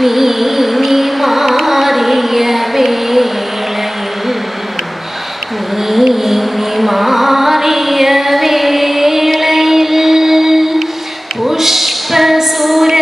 നീങ്ങി മാറിയ വേളയിൽ നീങ്ങി മാറിയ വേളയിൽ പുഷ്പസുരഭില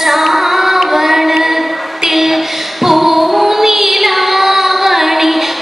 ശ്രാവണത്തിൽ പൂനിലാവണി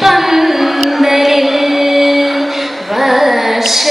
പന്തലിൽ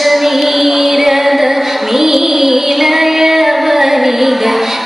വർഷനീരത നീലയവനിക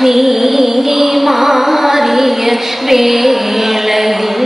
നീങ്ങി മാറിയ വേളയിൽ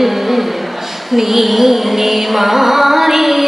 നീങ്ങി മാറിയ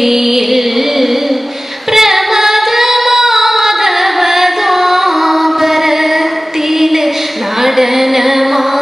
വേദിയിൽ പ്രമദമാധവദ്വാപരത്തിൽ നടനമാടിയ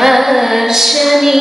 വർഷനീരത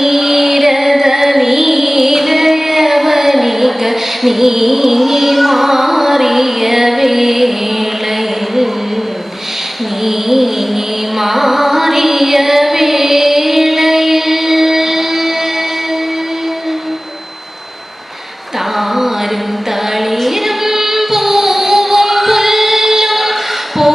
നീങ്ങി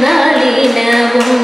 നളിനവും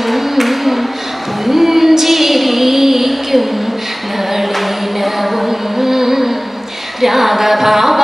പുഞ്ചിരിക്കും നളിനവും രാഗഭാവതാളമേളവ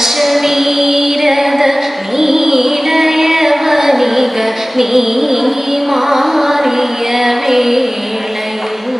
വർഷനീരത നീലയവനിക നീങ്ങി മാറിയ വേളയിൽ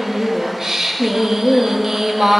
നീങ്ങി മാ